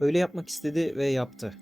Öyle yapmak istedi ve yaptı.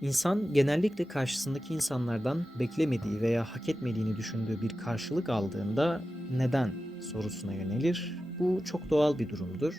İnsan genellikle karşısındaki insanlardan beklemediği veya hak etmediğini düşündüğü bir karşılık aldığında neden sorusuna yönelir. Bu çok doğal bir durumdur.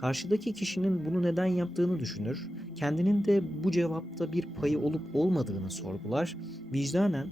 Karşıdaki kişinin bunu neden yaptığını düşünür. Kendinin de bu cevapta bir payı olup olmadığını sorgular. Vicdanen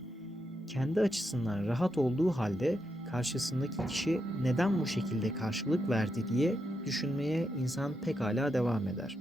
kendi açısından rahat olduğu halde karşısındaki kişi neden bu şekilde karşılık verdi diye düşünmeye insan pekala devam eder.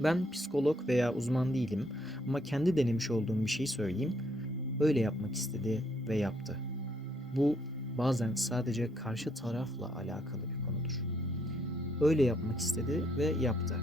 Ben psikolog veya uzman değilim ama kendi denemiş olduğum bir şey söyleyeyim. Öyle yapmak istedi ve yaptı. Bu bazen sadece karşı tarafla alakalı bir konudur. Öyle yapmak istedi ve yaptı.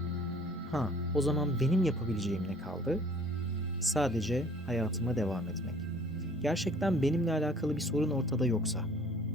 Ha, o zaman benim yapabileceğim ne kaldı? Sadece hayatıma devam etmek. Gerçekten benimle alakalı bir sorun ortada yoksa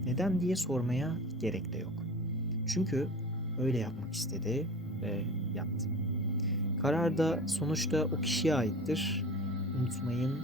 neden diye sormaya gerek de yok. Çünkü öyle yapmak istedi ve yaptı. Karar da sonuçta o kişiye aittir. Unutmayın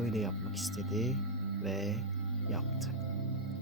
öyle yapmak istedi ve yaptı.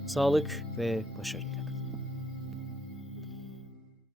Sağlık ve başarıyla.